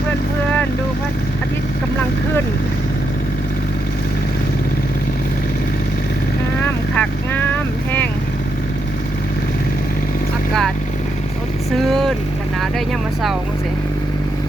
เพื่อนดูพระอาทิตย์กำลังขึ้นงามขักงามแห้ง อากาศสดชื่นขนาดได้ยังมาเศร้ามาสิ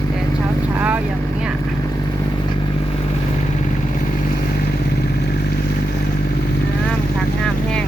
แต่เช้าเช้าๆอย่างามคักงามแห้ง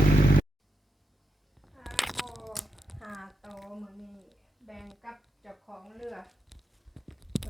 หาโตมือนี้แบ่งกับเจ้าของเรือ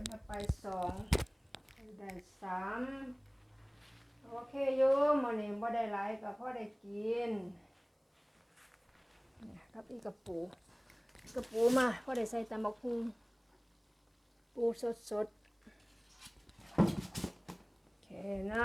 คนเอาไปสองได้สามโอเคอยู่มือนี้บ่ได้หลายก็พอได้กินนี่ยครับอีกกระปูกระปูมาพอได้ใส่ตำบักหุ่งปูสดสดๆโอเคนะ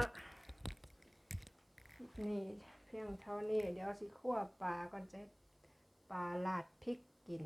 นี่เพียงเท่านี้ เดี๋ยวสิคั่วปลาก่อนจะปลาลาดพริกกิน